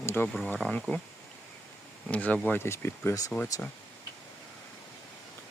Доброго ранку. Не забувайтесь підписуватися.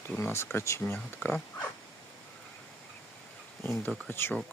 Тут у нас каченятка. Індокачок.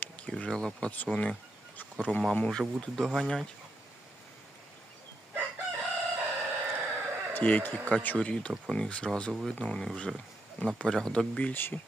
Такі вже лопацони. Скоро маму вже будуть доганяти. Ті, які качурі, то по них зразу видно, вони вже на порядок більші.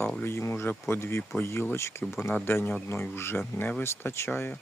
Ставлю їм уже по дві поїлочки, бо на день одної вже не вистачає.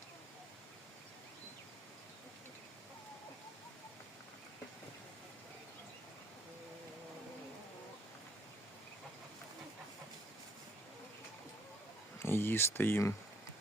Їсти їм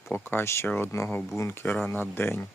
поки ще одного бункера на день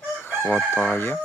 хватає.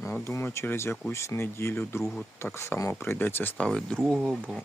Ну, думаю, через якусь неділю другу так само прийдеться ставити другого, бо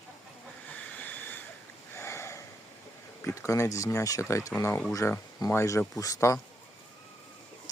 під конець дня, вважайте, вона вже майже пуста.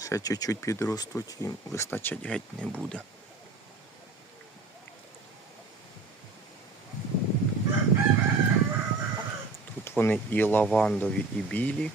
Ще чуть-чуть підростуть і вистачать геть не буде. Тут вони і лавандові, і білі.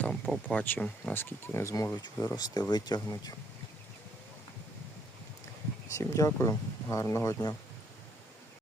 Там побачимо, наскільки вони зможуть вирости, витягнути. Всім дякую, гарного дня.